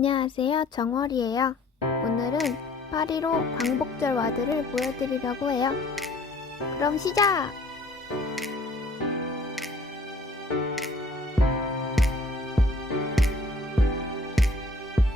안녕하세요. 정월이에요. 오늘은 파리로 광복절 와드를 보여드리려고 해요. 그럼 시작!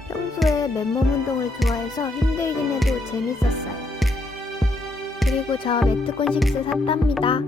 평소에 맨몸 운동을 좋아해서 힘들긴 해도 재밌었어요. 그리고 저 매트콘 6 샀답니다.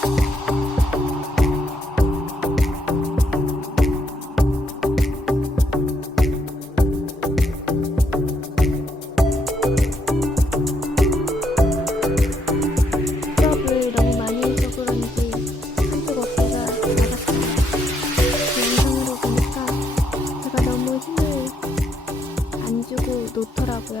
놓더라고요.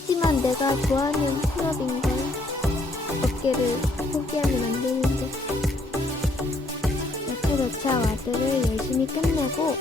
하지만 내가 좋아하는 클럽인걸 어깨를 포기하면 안 되는데 매차 와드를 열심히 끝내고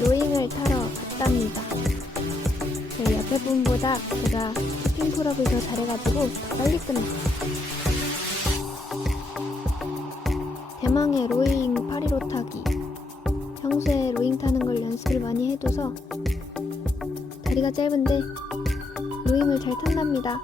로잉을 타러 갔답니다. 제 옆에 분보다 제가 쇼핑 풀업을 더 잘해가지고 더 빨리 끝났어요. 대망의 로잉 파리로 타기. 평소에 연습을 많이 해둬서 다리가 짧은데 로잉을 잘 탄답니다.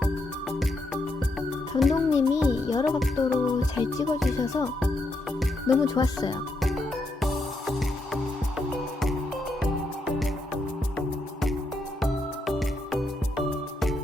감독님이 여러 각도로 잘 찍어주셔서 너무 좋았어요.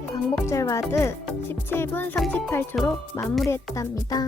광복절 와드 17분 38초로 마무리했답니다.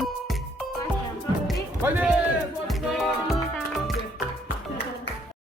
화이팅!